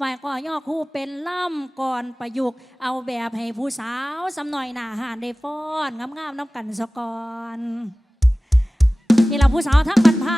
ฝ่ายก่อย่อคู่เป็นล่ำก่อนประยุกต์เอาแบบให้ผู้สาวสำหน่อยหน้าหานได้ฟ้อนงามๆน้ำกันสะกอนนี่เราผู้สาวทั้งบันไพ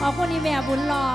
ขอบคุณอีแม่บุญหล่อ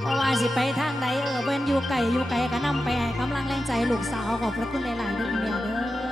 เพราะว่าสิไปทางใดเออเบิ้นอยู่ไก่อยู่ไก่ก็นำไปให้กำลังแรงใจลูกสาวขอบพระคุณหลายๆด้วยแม่เด้อ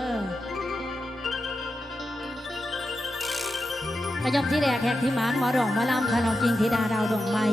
ระยมที่แดกแขกที่มานมาดองมาลำคานองกิงธิดาดาวดองไม้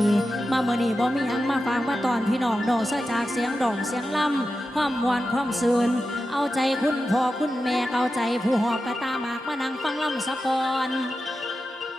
มาเมื่อนี้บ่มีหยังมาฟังมาตอนพี่น้องดอกเสยจากเสียงดองเสียงลำความมวนความซื่นเอาใจคุณพ่อคุณแม่เอาใจผู้หอบกระตาหมากมานั่งฟังลำสะกอน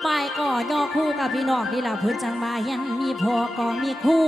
ปายก่อย่อคู่กับพี่น้องที่ละพื้นจังมาเฮียนมีพ่อก็มีคู่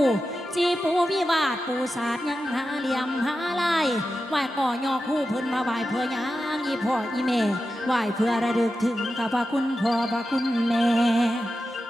จีปูวิวาดปูศาสตร์ยังหาเหลี่ยมหาลายไหวก่อย่อคู่เพิ่นมาไหวเพื่อยังอีพ่ออีแม่ ไหวเพื่อระลึกถึงกับพระคุณพ่อพระคุณแม่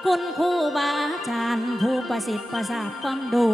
คุณครูบาอาจารย์ผู้ประสิทธิ์ประสาทความดู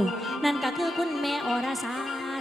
นั่นก็คือคุณแม่อรสา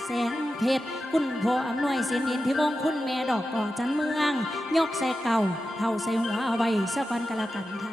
แสงเพชรคุณพ่ออำนวยสินอินที่วงคุณแม่ดอกก่อจันเมือง ยกใส่เก่าเท่าใส่หัวเอาไว้สักวันกันละกันค่ะ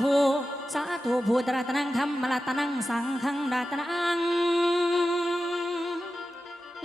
ธุสาธุพูตรัตนังธรรมรัตนังสังฆังรัตนัง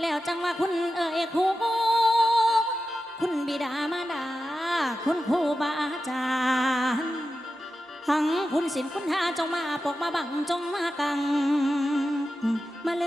แล้วจังว่าคุณเอ่ยครูคุณบิดามารดา คุณครูบาอาจารย์หังคุณศิลคุณหาจงมาปกมาบังจงมากัง มาเล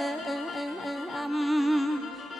ย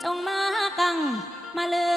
จงมากัง มาเลย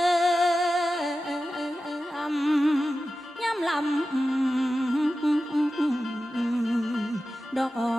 ดอกออ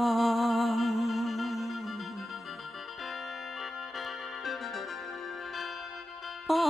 งโอ้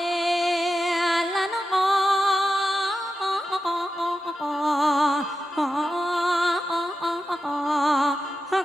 ยละน้อ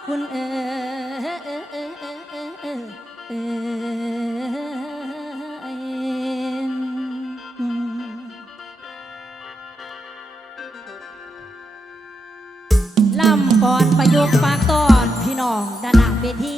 คุณเอย ก่อนประยุกปากตอนพี่น้องด้านหน้าเวที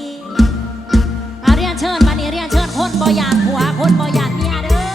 อาเรียนเชิญมานี่เรียนเชิญคนบอยานผัวคนบอยานเมียเด้อ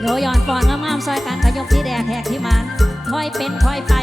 โยยอนฟอนงามๆซอยกันขยบที่แดกแหกที่มันคอยเป็นคอยไป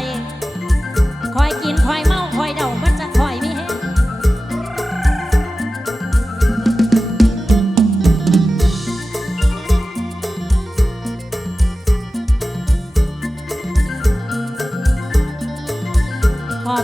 คอยกินคอยมา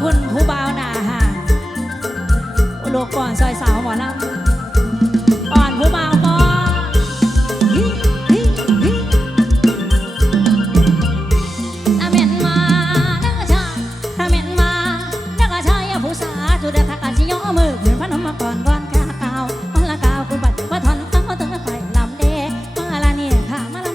คุณผู้บ่าวหนาห่างลูกก่อนซอยสาวหมอลำ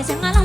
parecen a la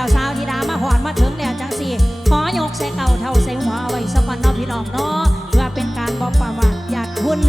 แล้วสาวธิดามาหอนมาถึงแล้วจังสี่ขอยกใส่เก่าเท่าใส่หัวเไว้สักวันเนาะพี่น้องเนาะเพื่อเป็นการบอกประวัติญาติคุณ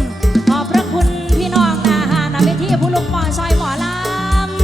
ขอบพระคุณพี่น้องอาหานาเวทีผู้ลุกปอนซอยหมอล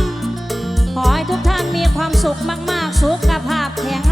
ำขอให้ทุกท่านมีความสุขมาก ๆ สุขภาพแข็ง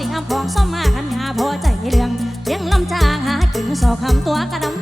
ติงอ้ำของส้มมาขันหาพอใจเรื่องเลี้ยงลำจางหากินสอคำตัวกระดำ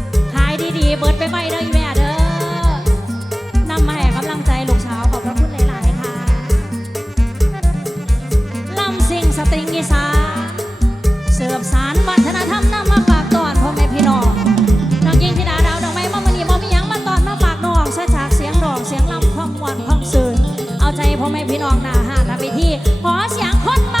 ใจพ่อแม่พี่น้องหน้าหาทำไปที่ขอเสียงคนมา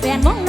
แฟนมอง